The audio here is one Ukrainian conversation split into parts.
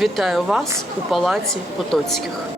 Вітаю вас у палаці Потоцьких.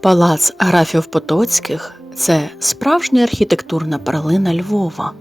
Палац графів Потоцьких це справжня архітектурна перлина Львова.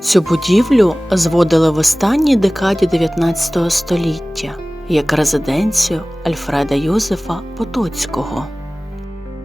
Цю будівлю зводили в останній декаді 19 століття як резиденцію Альфреда Йозефа Потоцького.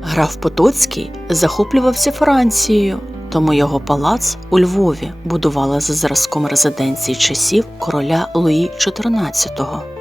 Граф Потоцький захоплювався Францією, тому його палац у Львові будували за зразком резиденції часів короля Луї XIV.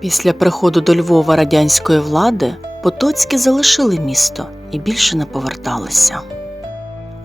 Після приходу до Львова радянської влади Потоцькі залишили місто і більше не поверталися.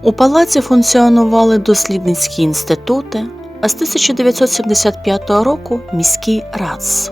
У палаці функціонували дослідницькі інститути, а з 1975 року міський РАЦ.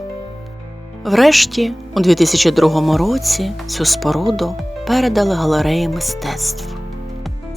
Врешті, у 2002 році цю споруду передали галереї мистецтв.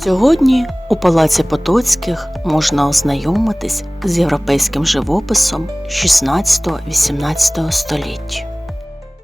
Сьогодні у палаці Потоцьких можна ознайомитись з європейським живописом 16-18 століть.